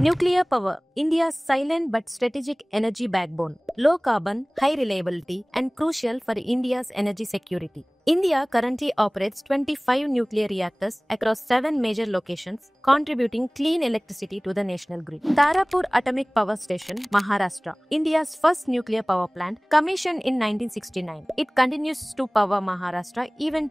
Nuclear power, India's silent but strategic energy backbone, low carbon, high reliability, and crucial for India's energy security. India currently operates 25 nuclear reactors across seven major locations, contributing clean electricity to the national grid. Tarapur Atomic Power Station, Maharashtra, India's first nuclear power plant, commissioned in 1969. It continues to power Maharashtra even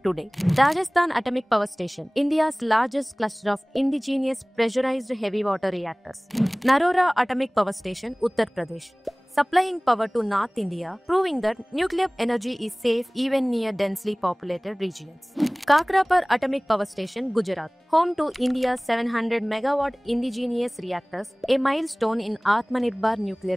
today. Rajasthan Atomic Power Station, India's largest cluster of indigenous pressurized heavy water reactors. Narora Atomic Power Station, Uttar Pradesh supplying power to North India, proving that nuclear energy is safe even near densely populated regions. Kakrapar Atomic Power Station, Gujarat, home to India's 700 megawatt indigenous reactors, a milestone in Atmanirbhar nuclear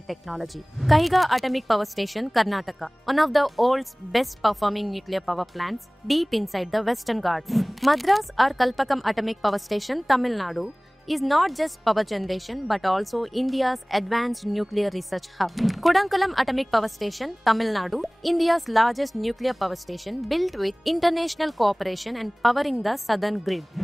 technology. Kaiga Atomic Power Station, Karnataka, one of the world's best performing nuclear power plants deep inside the Western Ghats. Madras or Kalpakkam Atomic Power Station, Tamil Nadu, is not just power generation but also India's advanced nuclear research hub. Kudankulam Atomic Power Station, Tamil Nadu, India's largest nuclear power station built with international cooperation and powering the southern grid.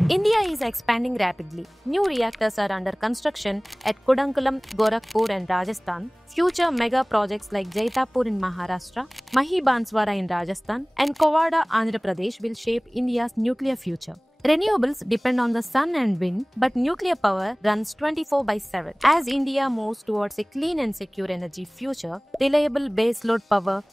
India is expanding rapidly. New reactors are under construction at Kudankulam, Gorakhpur and Rajasthan. Future mega projects like Jaitapur in Maharashtra, Mahi Banswara in Rajasthan and Kovvada, Andhra Pradesh will shape India's nuclear future. Renewables depend on the sun and wind, but nuclear power runs 24 by 7. As India moves towards a clean and secure energy future, reliable baseload power,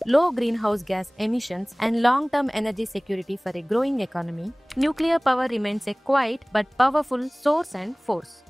low greenhouse gas emissions, and long term energy security for a growing economy, nuclear power remains a quiet but powerful source and force.